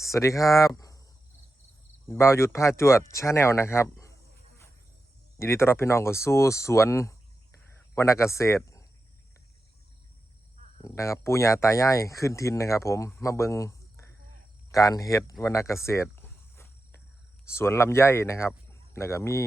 สวัสดีครับเบาหยุดผ้าจวดชาแนลนะครับ ยินดีต้อนรับพี่น้องเข้าสู่สวนวรรณเกษตรนะครับปูญาตายายขึ้นทินนะครับ ผมมาเบิงการเฮ็ดวรรณเกษตร สวนลำไยนะครับ แล้วก็มี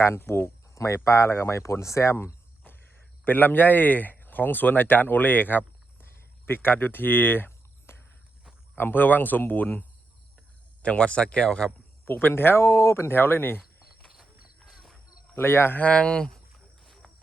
การปลูกไม้ป่าแล้วก็ไม้ผลแซม เป็นลำไยของสวนอาจารย์โอเล่ครับ พิกัดอยู่ที่ อำเภอวังสมบูรณ์ จังหวัดสระแก้วครับ ปลูกเป็นแถวเป็นแถวเลยนี่ ระยะห่าง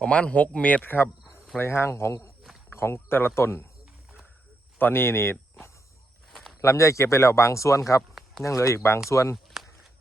ประมาณ 6 เมตรครับ ระยะห่างของของแต่ละต้น ตอนนี้นี่ลำไยเก็บไปแล้วบางส่วนครับ ยังเหลืออีกบางส่วน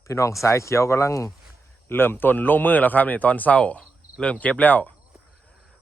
พี่น้องสายเขียวกำลังเริ่มต้นลงมือแล้วครับนี่ตอนเศร้า เริ่มเก็บแล้ว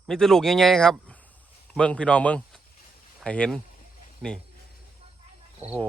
มีแตลูกใหญ่ๆครับ เมืองพี่น้องเมืองให้เห็นนี่ อ้โห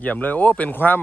เยี่ยมเลยโอ้เป็นความ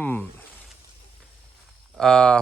เอ่อ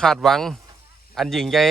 คาดหวังอันยิ่งใหญ่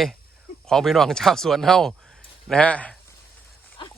ของพี่น้องชาวสวนเฮานะฮะ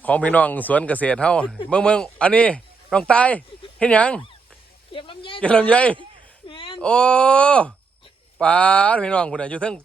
ของพี่น้องสวนเกษตรเฮาเมืองเมืองอันนี้น้องตายเห็นหยังเก็บลำไยเก็บลำไยแม่นโอ้ปลาดพี่น้องพุ่นน่ะอยู่เทั้ง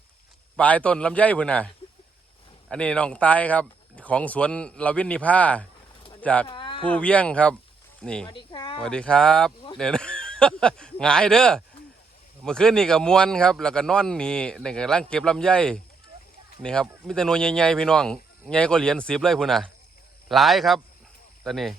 ปลายต้นลำไยพุ่นน่ะอันนี้น้องตายครับ ของสวนลาวินนิพาจากผู้เวียงครับ นี่สวัสดีค่ะสวัสดีครับเนี่ยหงายเด้อเมื่อคืนนี่กับมวนครับ แล้วก็นอนนี่นี่กำลังเก็บลำไยนี่ครับมีแต่หนวยใหญ่ๆพี่น้องใหญ่ก็เหรียญสิบเลยพุ่นน่ะหลายครับตอนนี้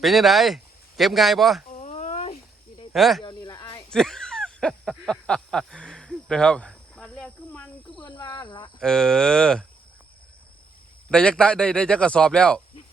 เป็นยังไงเก็บง่ายปะโอ้ยสิได้ฮะเดียวนี่ละไอ้ายนะครับบัดแรกคือมันคือเพื่อนว่าละเออ ได้ยักตะได้ได้ยักกระสอบแล้วเอา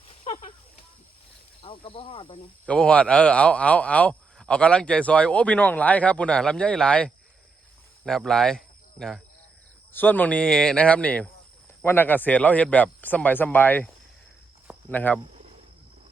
กระบอกหอดไปเนี่ยก็บ่ฮอดเออเอาเอาเอาเอากำลังใจซอยโอ้พี่น้องหลายครับพุ่นน่ะลำไยหลายนะครับหลายนะส่วนบางนี้นะครับนี่วันนักเกษตรเราเฮ็ดแบบสบายสบายนะครับ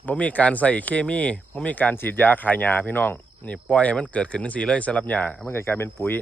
บ่มีการใส่เคมีบ่มีการฉีดยาขายยาพี่น้องนี่ปล่อยให้มันเกิดขึ้นจังซี่เลยสำหรับหญ้ามันเกิดกลายเป็นปุ๋ย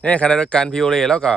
ในขณะเดียวกันพิโอเลแล้วก็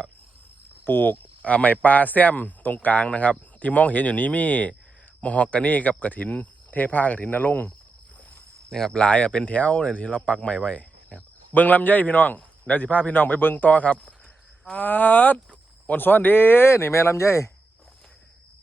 ปลูกอ่าไม้ปลาแซมตรงกลางนะครับ ที่มองเห็นอยู่นี้มีมอฮอกกานีกับกระถิน เทผ้ากระถินนรงนะครับหลายอะเป็นแถวเนี่ยที่เราปักใหม่ไว้นะครับเบิ้งลำไยพี่น้องเดี๋ยวสิพาพี่น้องไปเบิ้งต่อครับอาดอ่อนซ้อนดีนี่แม่ลำไย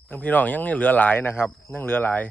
ยังพี่น้องยังนี่เหลือหลายนะครับยังเหลือหลาย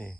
นี่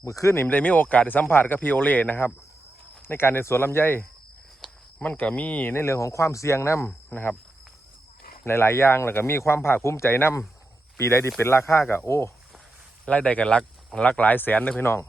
เมื่อคืนนี่ได้มีโอกาสได้สัมผัสกับพี่โอเล่นะครับ ในการในสวนลำไยมันก็มีในเรื่องของความเสี่ยงนํนะครับ หลาย ๆ อย่างแล้วก็มีความภาคภูมิใจนํ ปีใดที่เป็นราคาก็โอ้รายได้กันลักลักหลายแสนเลยพี่น้อง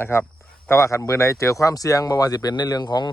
นะครับ แต่ว่าขันเบือใดเจอความเสี่ยงไม่ว่าจะเป็นในเรื่องของ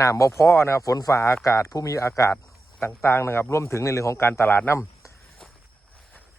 น้ำบ่พอนะครับ ฝนฟ้าอากาศผู้มีอากาศต่างๆนะครับ รวมถึงในเรื่องของการตลาดน้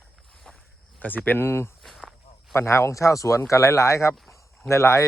ำก็สิเป็นปัญหาของชาวสวนกันหลาย ๆ ครับ หลาย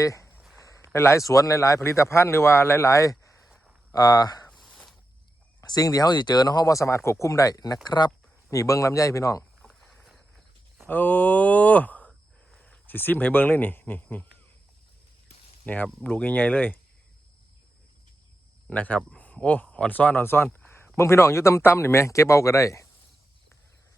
ๆหลายๆสวนหลาย ๆ ผลิตภัณฑ์หรือว่าหลายๆอ่า สิ่งที่เขาสิเจอเนาะเขาบ่สามารถควบคุมได้นะครับ นี่เบิ้งลำไยพี่น้องโอ้สิซิมให้เบิ้งเลยนี่นี่นี่นี่ครับลูกใหญ่ๆเลยนะครับ โอ้อ่อนซ้อนอ่อนซ้อนเบิ้งพี่น้องอยู่ต่ำๆนี่ไหมเก็บเอาก็ได้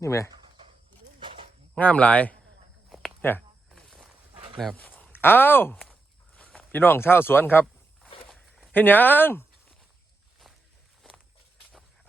นี่ไหมงามหลายเนี่ยนะครับเอาพี่น้องชาวสวนครับ เห็นยัง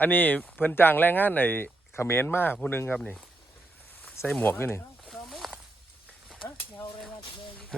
อันนี้เพิ่นจ้างแรงงานในเขมรมาผู้หนึงครับนี่ ใส่หมวกอยู่นี่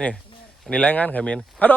นี่อันนี้แรงงานเขมรฮัลโหล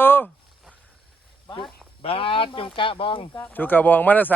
บาทจงกะบองจูกระบองมาแตะไส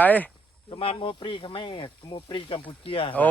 ประมาณโมปรีเขมรโมปรีกัมพูเชียโอ้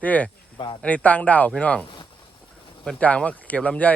เต้บาทอันนี้ต่างดาวพี่น้องเพิ่นจ้างมาเก็บลำไย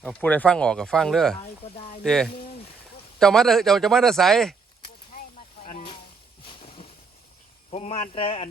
เอาผู้ใดฟังออกกับฟังเด้อก็ได้เต้เจ้ามาเด้อเจ้าจะมาแตะไส อัน ผมมาแต่อัน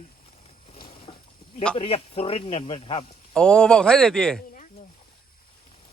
เรียบเรียบสุรินทร์นั่นครับ โอ้บอกไทยได้ติ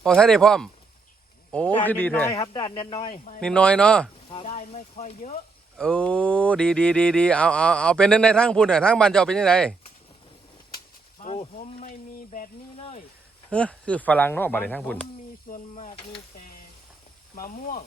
บอกไทยได้พร้อม โอ้คือดีด้านแท้น้อยครับด้านนิดน้อยนิดหน้อยเนาะได้ไม่ค่อยเยอะโอ้ดีดีดีดีเอาเอาเอาเป็นในทางพุ่นน่ะทางบ้านเจ้าเป็นยังไงบ้านผมไม่มีแบบนี้เลยเฮ้อคือฝรั่งเนาะบ้านในทางพุ่นผมมีส่วนมากมีแต่มะม่วง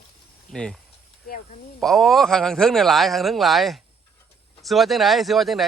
นี่แก้วขมิ้นโอ้ขังขังเทิงเนี่ยหลายขังเทิงหลาย ซื้อว่าจังไหนซื้อว่าจังไหน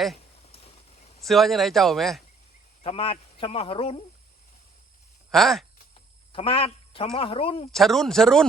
ซื้อว่าจังไหนเจ้าไหมขมาดชมรุนฮะขมาดชมรุนชรุนชรุน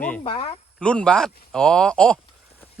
รุ่นบาทรุ่นบาสอ๋อโอ้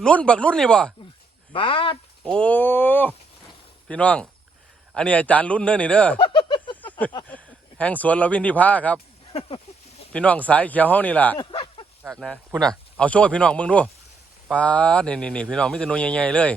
รุ่นบักรุ่นนี่บ่บาทโอ้พี่น้อง อันนี้อาจารย์รุ่นเด้อนี่เด้อแห่งสวนเราวินที่พาครับ พี่น้องสายเขียวเฮานี่ล่ะนะพูดน่ะเอาโชว์ให้พี่น้องมึงดูป้าดนี่นี่นี่พี่น้องมิจะนใหญ่ๆเลย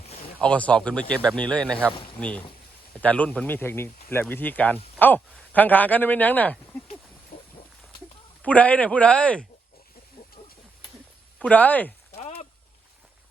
เอากระสอบขึ้นไปเก็บแบบนี้เลยนะครับ นี่อาจารย์รุ่นเพิ่นมีเทคนิคและวิธีการ เอ้าข้างๆกันนี่เป็นหยังน่ะผู้ใดเนี่ยผู้ใดผู้ใดครับ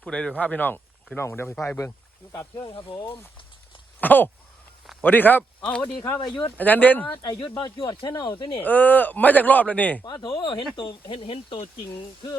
ผู้ใดเดี๋ยวพาพี่น้องพี่น้องผมเดี๋ยวไปพาให้เบิ่งอยู่กับเชื่องครับผมเอ้าสวัสดีครับอ๋อสวัสดีครับอายุทธอาจารย์เด่นอายุทธบ้าจวดชแนลตัวนี้เออมาจากรอบแล้วนี่ป้าโถเห็นตัวเห็นเห็นตัวจริงคือ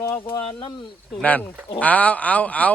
รอกว่าน้ำตัวนั่น โอ้เอาเอาเอา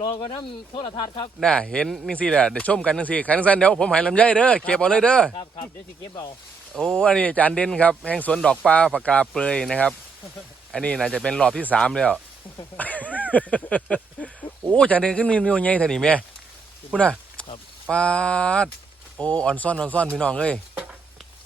รอกว่าน้ำโทรทัศน์ครับ น่ะเห็นนี่สิแหละเดี๋ยวชมกันนึงสิขันสั้นเดี๋ยวผมใหายลำไยเด้อเก็บเอาเลยเด้อครับครับเดี๋ยวสิเก็บเอาโอ้อันนี้อาจารย์เด่นครับแห่งสวนดอกปลาปากกาเปลยนะครับ อันนี้น่าจะเป็นรอบที่สามแล้ว โอ้อาจารย์เด่นขึ้นนี่นิ้วใหญ่เท่านี้แม่พูดน่ะปาดโอ้อ่อนซ่อนอ่อนซ่อนพี่น้องเอ้ย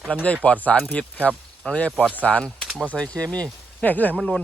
ลำไยปลอดสารพิษครับลำไยปลอดสารบ่ใส่เคมีเนี่ยคือให้มันหลน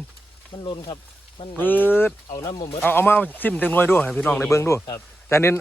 มันลนครับ มันพืดเอาน้ำมันหมดเอาเอามาซิมจังหน่วยดูให้พี่น้องได้เบิ่งดูครับอาจารย์เด่น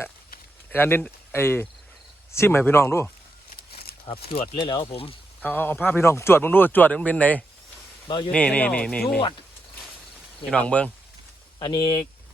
อาจารย์เด่นไอ้ซิมให้พี่น้องดูครับจวดเลยแล้วผมเอาเอาเอาภาพพี่น้องจวดเบิ่งดูจวดมันเป็นไหนบ้ายุทธนี่ Channel นี่นี่จนี่วดพี่น้องเบิ่งอันนี้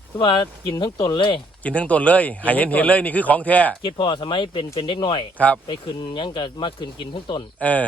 คือว่ากินทั้งต้นเลย กินทั้งต้นเลยให้เห็นเห็นเลยนี่คือของแท้คิดพอสมัยเป็นเป็นเด็กน้อยครับ ไปขึ้นหยังก็มาขึ้นกินทั้งต้นเออ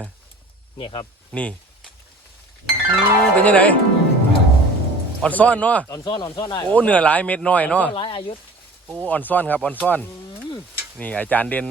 เนี่ยครับ นี่อืมเป็นยังไง อ่อนซ่อนเนาะอ่อนซ้อนอ่อนซ้อนได้โอ้เนื้อหลายเม็ดน้อยเนาะหลายอายุทธโอ้อ่อนซ่อนครับอ่อนซ่อนอืมนี่อาจารย์เด่น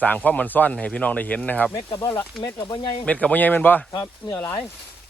สร้างความอ่อนซ่อนให้พี่น้องได้เห็นนะครับเม็ดกับบ่ละเม็ดกับบ่ใหญ่เม็ดกับบ่ใหญ่แม่นบ่ครับเนื้อหลาย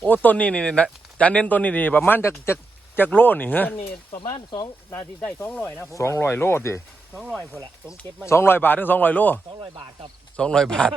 โอ้ต้นนี้นี่นี่นะอาจารย์เด่นต้นนี้นี่ประมาณจักจักจักโลนี่ฮะต้นนี้ประมาณสองนาทีได้สองร้อยนะผมสองร้อยโลดิสองร้อยคนละผมเก็บมันสองร้อยบาทถึงสองร้อยโลสองร้อยบาทครับสองร้อยบาท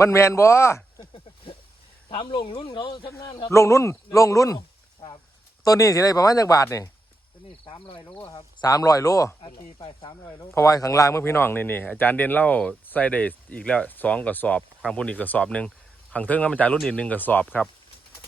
มันแมนบ่ ถามลงรุ่นเขาทำงานครับลงรุ่นลงรุ่นครับต้นนี้สิได้ประมาณจักบาทนี่ตัวนี้สามร้อยโลครับสามร้อยโลอาทีไปสามร้อยโลเพราะว่าข้างล่างเมื่อพี่น้องนี่นี่อาจารย์เด่นเล่าใส่ได้อีกแล้วสองกระสอบข้างพุ่นอีกกระสอบหนึ่งข้างเทิงน้ำมันจ่ายรุ่นอีกหนึ่งกระสอบครับ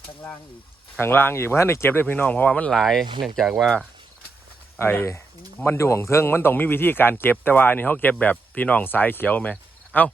ข้างล่างอีกข้างล่างอีกเพราะท่านได้เก็บได้พี่น้องเพราะว่ามันหลายเนื่องจากว่า ไอ้มันอยู่ของเทิงมันต้องมีวิธีการเก็บแต่ว่าอันนี่เขาเก็บแบบพี่น้องสายเขียวไหมเอ้า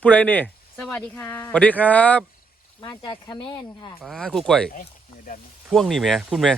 ผู้ใดนี่ สวัสดีค่ะ สวัสดีครับมาจากคาเมนค่ะ ป้าครูก้อยเนี่ยดันพ่วงนี่แหม่พูดไหม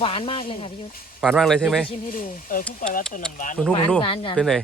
หวานมากเลยค่ะพี่ยุทธหวานมากเลยใช่ไหมดี๋วจะชิมให้ดู เออผู้ปล่อยวัดต้นน้ำหวานเพิ่งทุกหเพิ่วานงทุกหวานจ้ะ เป็นไง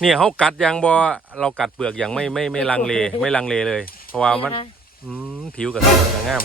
เนี่ยเขากัดยางบอเรากัดเปลือกอย่างไม่ไม่ไม่ลังเลไม่ลังเลเลย เพราะว่ามัน นี่นะคะอืมผิวกับสีมันงาม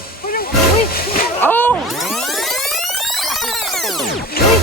เอ้าเอ้า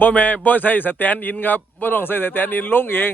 บ่แม่บ่ใส่สแตนด์อินครับบ่ต้องใส่สแตนด์อินลงเอง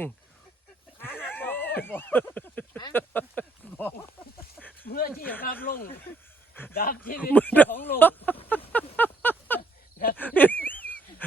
เมื่อที่ครับลงดับชีวิตของลง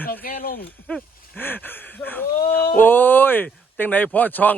เราแก้ลงโอ้โอ้ยจังไหนพ่อช่อง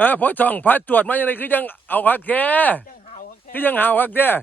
ฮะพ่อช่องพัดจวดมาจังไหนคือยังเอาคักแค่จังหาวครับแค่คือยังหาวคักแค่นี่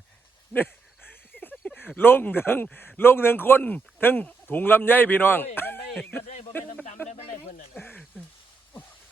ลงถึงลงถึงคนถึงถุงลำไยพี่น้อง เฮ้ยมันได้มันได้บ่เป็นดำๆได้มันได้เพิ่นน่ะนะ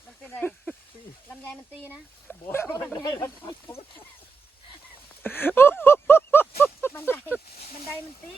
มันเป็นไรลำไยมันตีนะ บ่มันได้ครับบันไดบันไดมันตี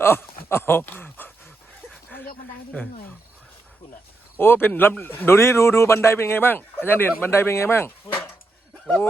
เอาเอาต้องยกบันไดให้พี่ดูหน่อยคุณน่ะโอ้เป็นลำดูดิดูดูบันไดเป็นไงบ้างอาจารย์เด่นบันไดเป็นไงบ้างคุณน่ะโอ้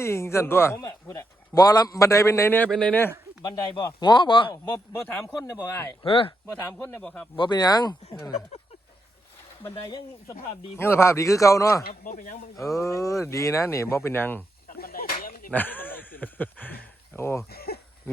ยสั่นตัวผมอะคุณน่ะ บอลำบันไดเป็นไหนเนี่ยเป็นไหนเนี่ยบันไดบ่งอบ่เอ้าบ่บ่ถามคนได้บ่อ้ายเฮ้ยบ่ถามคนได้บ่ครับ บ่เป็นหยังบันไดยังสภาพดียังสภาพดีคือเก่าเนาะครับบ่เป็นหยังบ่เป็นหเอยังอดีนะนี่บ่เป็นหยังตัดบันไดเสียมันจะมีบันไดขึ้นโอ้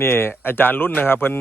นี่อาจารย์รุ่นนะครับเพิ่น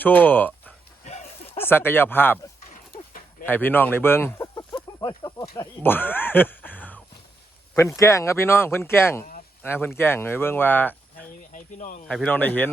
โชว์ศักยภาพ ให้พี่น้องได้เบิ่งบ่เพิ่นแกล้งครับพี่น้องเพิ่นแกล้ง นะเพิ่นแกล้งให้เบิ่งว่า ให้ให้พี่น้องให้พี่น้องได้เห็น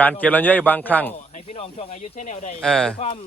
การเก็บลำไยบางครั้ง ให้พี่น้องช่องอายุแชนแนลได้เออ มีความ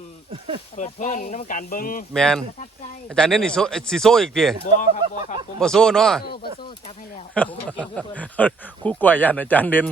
เปิดเพิ่นน้ำการเบิ่งแมนประทับใจอาจารย์เน้นนี่โซสิโซอีกทีบ่ครับบ่ครับผมบ่โซเนาะ โซ่บโซ่จับให้แล้ว ผมบ่เก่งคือเพิ่นครู่กล้วยยันอาจารย์เด่น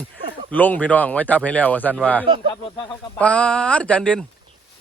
ลงพี่น้องไว้จับให้แล้วว่าซั่นว่าพี่น้องขับรถพาเขากลับบ้านป้าดอาจารย์เด่น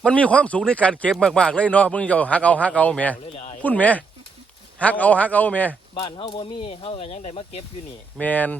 มันมีความสุขในการเก็บมากๆเลยเนาะมึงจะหักเอาหักเอาแหม่เลยหลายพุ่นแหม่ หักเอาหักเอาแหม่บ้านเฮาบ่มีเฮาก็ยังได้มาเก็บอยู่นี่แมน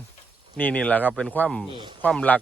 นี่นี่แหละครับเป็นความนี่ความรัก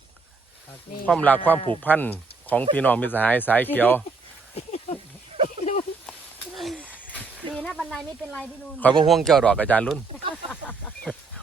นี่ความรักความผูกพันของพี่น้องมิตรสหายสายเขียวดีนะบันไดไม่เป็นไรพี่นุ่นคอยมาห่วงเจ้าดอกอาจารย์รุ่น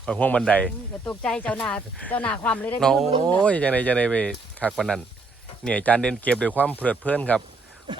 คอยห่วงบันไดอืมก็ตกใจเจ้าหน้าเจ้าหน้าความเลยได้น้พี่นุ่นอยจังไดจังไดไปคักปานนั้นเนี่ยอาจารย์เด่นเก็บด้วยความเพลิดเพลินครับ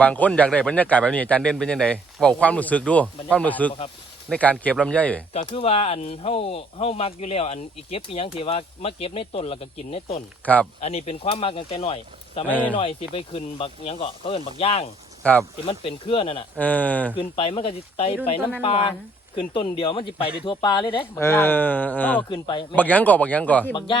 บางคนอยากได้บรรยากาศแบบนี้อาจารย์เด่นเป็นยังไงเว้าความรู้สึกดูบรรความยากาศรู้สึกบ่ครับ ในการเก็บลำไยก็คือว่าอันเฮาเฮามักอยู่แล้วอันอีเก็บอีหยังที่ว่ามาเก็บในต้นแล้วก็กินในต้น ครับ อันนี้เป็นความมักตั้งแต่น้อยสมัยเออน้อยสิไปขึ้นบักหยังก็เขาเอิ้นบักย่าง ครับที่มันเป็นเครือนั่นน่ะเออขึ้นไปมันก็สิไตพี่นุ่ไปต้น้ำปลาหวนขึ้นต้นเดียวมันสิไปได้ทั่วปลาเลยเด้บักเอย่างอเอก็อขึ้นไปบักหยังก่อบักหยังก่อบักย่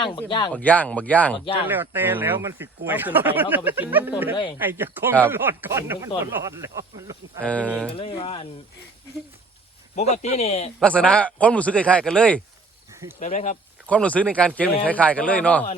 างบักย่างบักย่างบักย่างบักย่างจะแล้วแต่แล้วมันสิกล้วยเขาขึ้นไปเขาก็ไปกินทั้งต้นเลยไอ้เจะคงครับมันรอดก่อนกินทั้งมันต้นรอดแล้วมันรอดเอทีอนี้ก็เลยว่าอัน ปกตินี่ลักษณะความรู้สึกคล้ายๆกันเลย แบบไรครับ ความรู้สึกในการเก็บนี่คล้ายๆกันเลยเนาะอั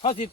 เขาสิ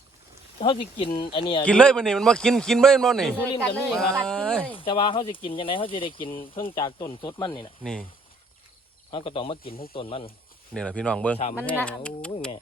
เขาสิกินอันเนี้ยกินเลยมันนี่มันมากินกินเลยมันนี่สุรินทร์ก็มีเลยครับตัดทิ้งเลยแต่ว่าเขาสิกินยังไงเขาสิได้กินเพิ่งจากต้นสดมันนี่นะนี่เขาก็ต้องมากินทั้งต้นมันนี่แหละพี่น้องเบิ้งชามมันแห้น่ะงโอ้ยแม่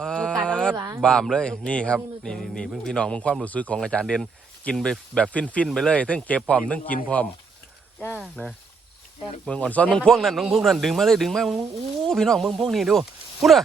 อ่าลูกกัดเอาเลยเหรอบ้ามเลยลูกนี่ครับนี่นี่ลูกนี่นี่เพิ่งพี่น้องมึงความรู้สึกของอาจารย์เด่นกินไปแบบฟินๆไปเลยทั้งเก็บพร้อมทั้งกินพร้อมเจ้านะแต่ เมืองอ่อนซ้อนเมืองพวกนั้นเมืองพวกนั้นดึงมาเลยดึงมามึงโอ้พี่น้องเมืองพวกนี้ดูพูดน่ะ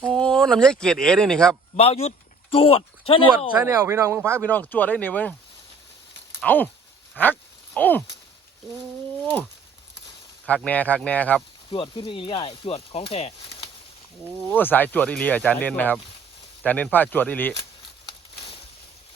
โอ้ลำไยเกรดเอเลยนี่ครับบ่าวยุดจวดใช่จวดใช่แนวพี่น้องมึงพาพี่น้องจวดได้นี่มึงเอาหักเอาโอ้คักแน่คักแน่ครับจวดขึ้นอีกได้จวดของแท้โอ้สายจวดอีหลีอาจารย์เด่นนะครับอาจารย์เด่นผ้าจวดอีหลี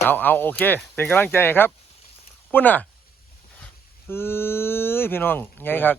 เอาเอาโอเค เป็นกำลังใจให้ครับพูดน่ะ เฮ้ยพี่น้องไงครับ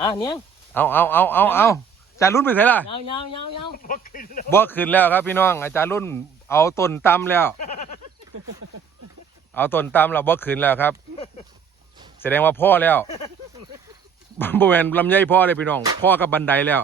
อะเนี้ยเอาเอาเอาเอาเอาอาจารย์รุ่นไปไหนล่ะยาวยาวยาวยาวบ่ขึ้นแล้วครับพี่น้อง อาจารย์รุ่นเอาต้นตำแล้ว เอาต้นตำแล้วบ่ขึ้นแล้วครับ แสดงว่าพ่อแล้วบริเวณลำไยพ่อเลยพี่น้อง พ่อกับบันไดแล้ว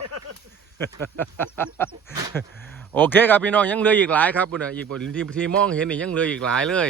โอเคครับพี่น้องยังเหลืออีกหลายครับบุญน่ะอีกบที่ที่มองเห็นนี่ยังเหลืออีกหลายเลย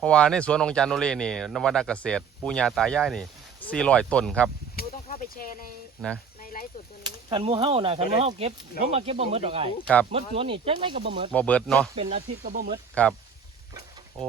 เพราะว่าในสวนของอาจารย์โนเล่นี่นวัตเกษตรปูญาตายายนี่ 400 ต้นครับหนูต้องเข้าไปแชร์ในนะในไลฟ์สดตัวนี้ ขันหมูเฮานะขันหมูเฮาเก็บผมมาเก็บบ่หมดดอกไอ้ครับหมดสวนนี่เจ๊งได้ก็บ่หมดบ่เบิดเนาะเป็นอาทิตย์ก็บ่หมดครับโอ้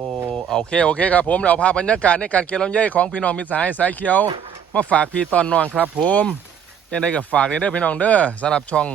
โอเคโอเคครับผมเราพาพบรรยากาศในการเก็บลำไยของพี่น้องมิตรสหายสายเขียว มาฝากพี่ตอนนอนครับผมยังไงก็ฝากในเด้อพี่น้องเด้อสำหรับช่อง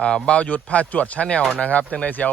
อ่าบ่าวหยุดพาจวดชาแนลนะครับจังไดเสียว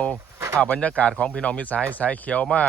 ภาพบรรยากาศของพี่น้องมิตรสหายสายเขียวมา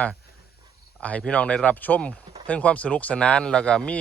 ให้พี่น้องได้รับชมถึงความสนุกสนานแล้วก็มี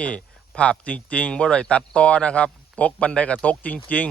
ภาพจริงๆบ่ได้ตัดต่อนะครับ ตกบันไดก็ตกจริง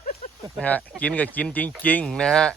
ๆนะฮะกินกับกินจริง ๆ นะฮะ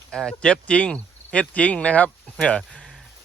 เจ็บจริงเฮ็ดจริงนะครับ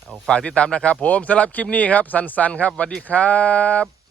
เอาฝากติดตามนะครับ ผมสำหรับคลิปนี้ครับสันๆครับสวัสดีครับ